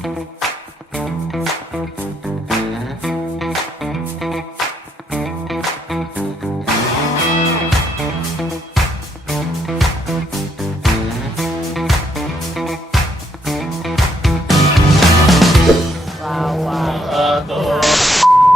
สว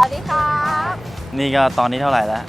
ัสดีครับ นี่ก็ตอนนี้เท่าไหร่แล้ว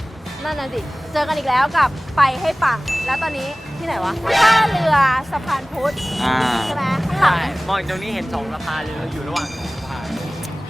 นั่นน่ะสิเจอกันอีกแล้วกับไปให้ปัง แล้วตอนนี้ที่ไหนวะท่าเรือสะพานพุทธอ่าใช่ไหมข้างหลัใช่งมองตรงนี้เห็นสองสะพานเลยเราอยู่ระหว่างสองสะพาน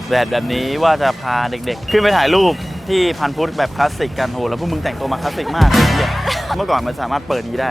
แบบแบบนี้ว่าจะพาเด็กๆ ขึ้นไปถ่ายรูปที่พันพุทธแบบคลาสสิกกันโหแล้วพวกมึงแต่งตัวมาคลาสสิกมากเลยเนี่ยเมื่อก่อนมันสามารถเปิดนี้ได้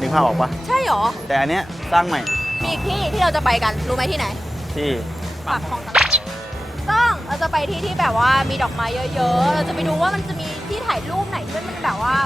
นึกภาพออกปะใช่เหรอ แต่อันเนี้ยสร้างใหม่มีอีกที่ที่เราจะไปกัน รู้ไหมที่ไหนที่ปากคลองตลาด ต้องเราจะไปที่ที่แบบว่ามีดอกไม้เยอะๆ เราจะไปดูว่ามันจะมีที่ถ่ายรูปไหนที่มันแบบว่า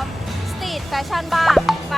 สตรีทแฟชั่นบ้าง ไป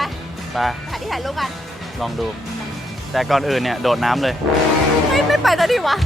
ไปหาที่ถ่ายรูปกัน ลองดู แต่ก่อนอื่นเนี่ย โดดน้ำเลย ไม่ไม่ไปซะดีวะ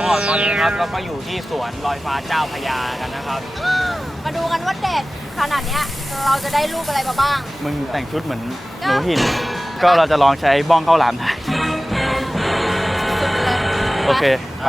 ก็ตอนนี้นะครับเราก็อยู่ที่สวนลอยฟ้าเจ้าพระยากันนะครับ มาดูกันว่าเด็ดขนาดเนี้ยเราจะได้รูปอะไรมาบ้าง มึงแต่งชุดเหมือนหนูหิน ก็เราจะลองใช้บ้องเข้าวหลามถ่ายสุดไปเลยโอเคไป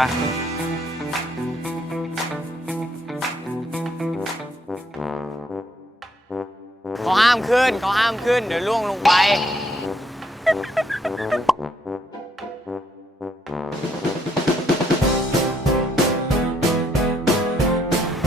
เขาห้ามขึ้นเขาห้ามขึ้นเดี๋ยวล่วงลงไป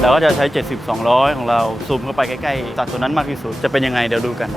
เราก็จะใช้ 70 200 ของเราซูมเข้าไปใกล้ๆสัตว์ตัวนั้นมากที่สุดจะเป็นยังไงเดี๋ยวดูกัน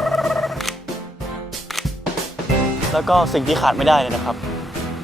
แล้วก็สิ่งที่ขาดไม่ได้เลยนะครับ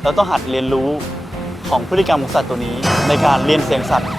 เราต้องหัดเรียนรู้ของพฤติกรรมของสัตว์ตัวนี้ ในการเรียนเสียงสัตว์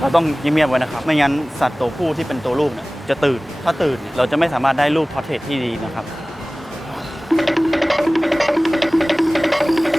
เราต้องเงียบๆไว้นะครับ ไม่งั้นสัตว์ตัวผู้ที่เป็นตัวลูกเนี่ยจะตื่น ถ้าตื่นเนี่ยเราจะไม่สามารถได้รูปพอร์เทรตที่ดีนะครับ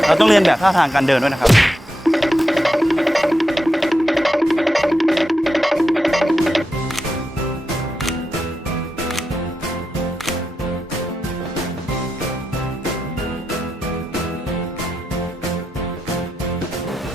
เราต้องเรียนแบบท่าทางการเดินด้วยนะครับ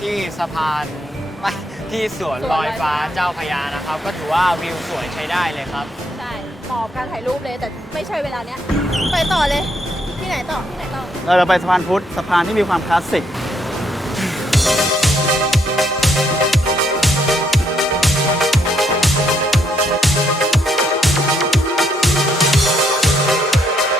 ที่สะพานไม่ที่สวนลอยฟ้าเจ้าพระยานะครับ ก็ถือว่าวิวสวยใช้ได้เลยครับ ใช่เหมาะกับการถ่ายรูปเลยแต่ไม่ใช่เวลาเนี้ย ไปต่อเลย ที่ไหนต่อที่ไหนต่อเราจะไปสะพานพุทธสะพานที่มีความคลาสสิก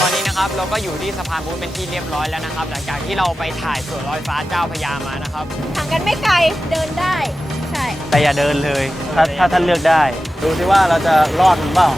ตอนนี้นะครับเราก็อยู่ที่สะพานพุทธเป็นที่เรียบร้อยแล้วนะครับ หลังจากที่เราไปถ่ายสวนลอยฟ้าเจ้าพระยามานะครับ ห่างกันไม่ไกลเดินได้ใช่แต่อย่าเดินเลย ถ้าถ้าท่านเลือกได้ ดูสิว่าเราจะรอดหรือเปล่า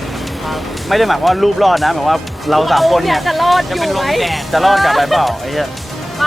ไม่ได้หมายความว่ารูปรอดนะหมายความว่าเราสามคนเนี่ยจะรอดอจะยู่เป็นลไหมมแดดจะรอดกลับไปเปล่าไอ้เหี้ยไป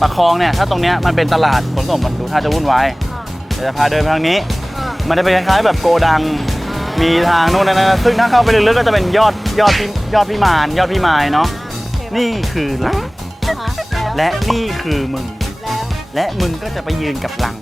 ปากคลองเนี่ยถ้าตรงเนี้ยมันเป็นตลาดขนส่งมันดูท่าจะวุ่นวายอ่าเดี๋ยวจะพาเดินไปทางนี้อ่ามันจะเป็นคล้ายๆแบบโกดังมีทางโน่นนั่นนะซึ่งถ้าเข้าไปลึกๆก็จะเป็นยอดยอดพี่ยอดพิมานยอดพิมายเนาะโอเคปะนี่คือลังอ่าฮะแล้วและนี่คือมึงแล้วและมึงก็จะไปยืนกับลัง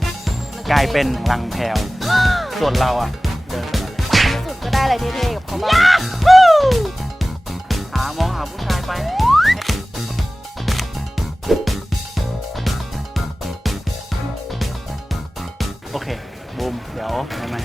กลายเป็นลังแพรวส่วนเราอะเดินไปนั่นแหละที่สุดก็ได้อะไรเท่ๆกับเขาบ้าง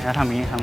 ยวทำไมถ้าทำอย่างนี้ทำ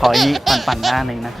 ขออย่างนี้ปั่นๆด้านหนึ่งนะ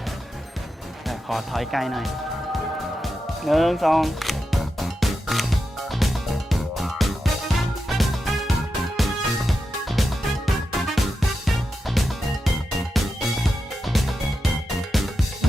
แต่ขอถอยใกล้หน่อยหนึ่งสอง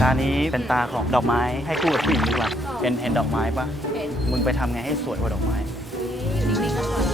ตานี้เป็นตาของดอกไม้ให้คู่กับผู้หญิงดีกว่าเห็นเห็นดอกไม้ปะเห็นมึงไปทำไงให้สวยกว่าดอกไม้ อยู่นิ่งๆก็พอแล้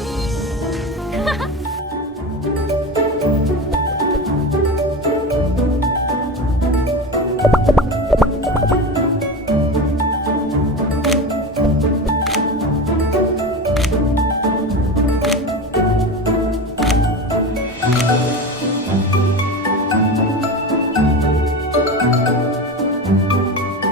ว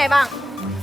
ไงบ้าง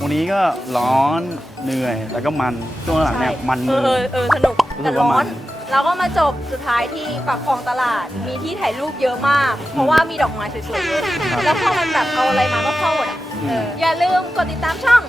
วันนี้ก็ร้อนเหนื่อยแล้วก็มันช่วงหลังเนี่ยมันเอมืออเออเออสนุกรู้สึแต่กว่าร้อมัน น แล้วก็มาจบสุดท้ายที่ปากคลองตลาด มีที่ถ่ายรูปเยอะมาก เพราะว่ามีดอกไม้สวยๆเยอะครับแล้วพอมันแบบเอาอะไรมาก็เข้าหมดอะอืมเอออย่าลืมกดติดตามช่อง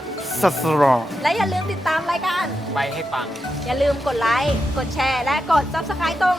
สัสรอ และอย่าลืมติดตามรายการ ไปให้ปังอย่าลืมกดไลค์ กดแชร์ และกด subscribe ตรง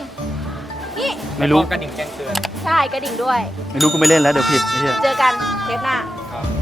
นี่ไม่รู้ แล้วก็กระดิ่งแจ้งเตือน ใช่กระดิ่งด้วย ไม่รู้กูไม่เล่นแล้วเดี๋ยวผิดไอ้เหี้ย เจอกันเทปหน้า ครับ